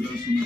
tendrás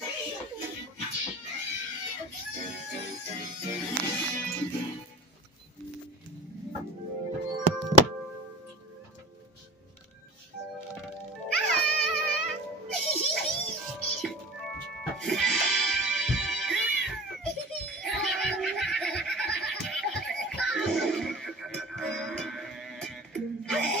Ah!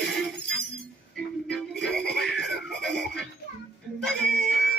Bye.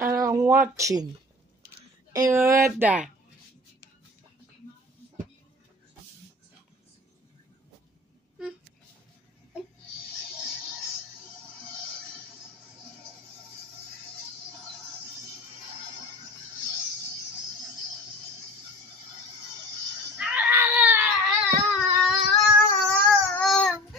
And I'm watching. And that.